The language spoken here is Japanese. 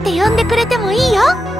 って呼んでくれてもいいよ。